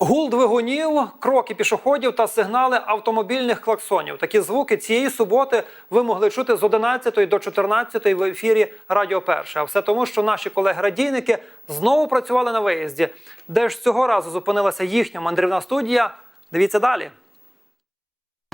Гул двигунів, кроки пішоходів та сигнали автомобільних клаксонів. Такі звуки цієї суботи ви могли чути з 11 до 14 в ефірі Радіо Перше. А все тому, що наші колеги-радійники знову працювали на виїзді. Де ж цього разу зупинилася їхня мандрівна студія? Дивіться далі.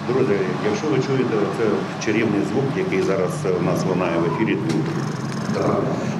Друзі, якщо ви чуєте це чарівний звук, який зараз у нас лунає в ефірі,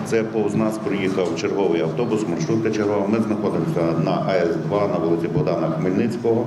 це повз нас приїхав черговий автобус, маршрутка чергова. Ми знаходимося на АЕС-2 на вулиці Богдана Хмельницького.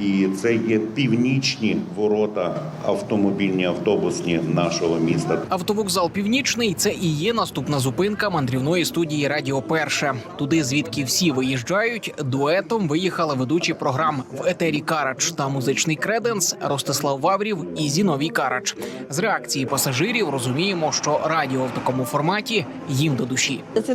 І це є північні ворота автомобільні, автобусні нашого міста. Автовокзал Північний це і є наступна зупинка мандрівної студії Радіо Перше. Туди, звідки всі виїжджають, дуетом виїхали ведучі програм в етері Карач та музичний креденс Ростислав Ваврів і Зіновій Карач. З реакції пасажирів розуміємо, що радіо в такому форматі їм до душі. Це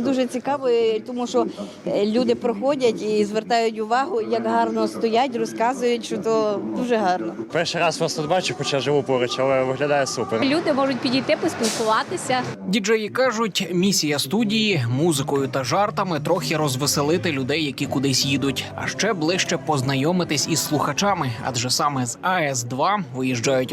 дуже цікаво, тому що е, люди проходять і звертають увагу, як гарно стоять, розказують, що то дуже гарно. Перший раз вас тут бачу, хоча живу поруч, але виглядає супер. Люди можуть підійти, поспілкуватися. Діджеї кажуть, місія студії музикою та жартами трохи розвеселити людей, які кудись їдуть, а ще ближче познайомитись із слухачами, адже саме з АЕС 2 виїжджають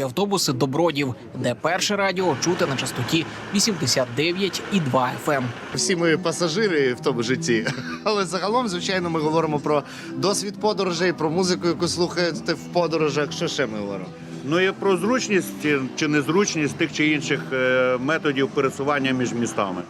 автобуси до Бродів, де перше радіо чути на частоті 89,2 FM. всі ми пасажири в тому житті. Але загалом, звичайно, ми говоримо про досвід подорожей, про музику, яку слухаєте в подорожах. Що ще ми говоримо? Ну і про зручність чи незручність тих чи інших е, методів пересування між містами.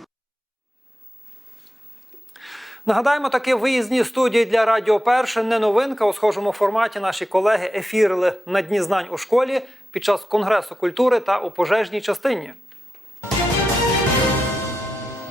Нагадаємо, такі виїзні студії для Радіо Перше не новинка. У схожому форматі наші колеги ефірили на дні знань у школі під час конгресу культури та у пожежній частині.